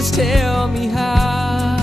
just tell me how.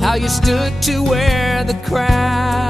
How you stood to where the crowd.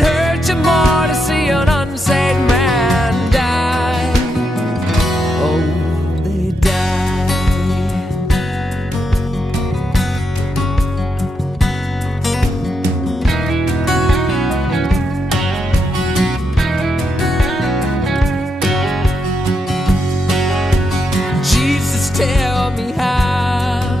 Tell me how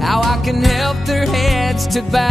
how I can help their heads to bow.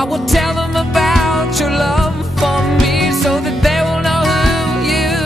I will tell them about your love for me so that they will know who you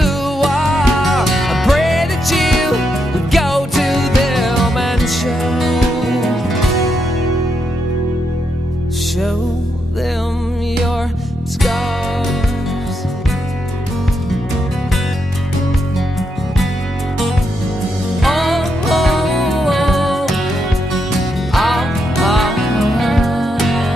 are. I pray that you would go to them and show show them your scars.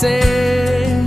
Say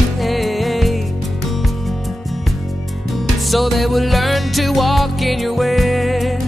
so they will learn to walk in your ways.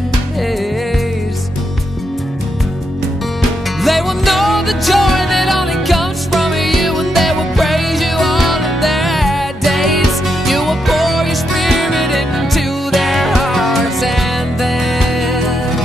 They will know the joy that only comes from you, and they will praise you all of their days. You will pour your spirit into their hearts, and then,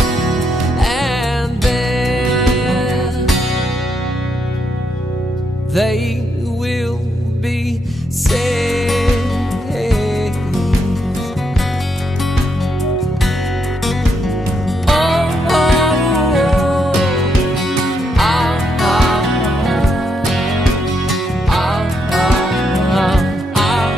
and then they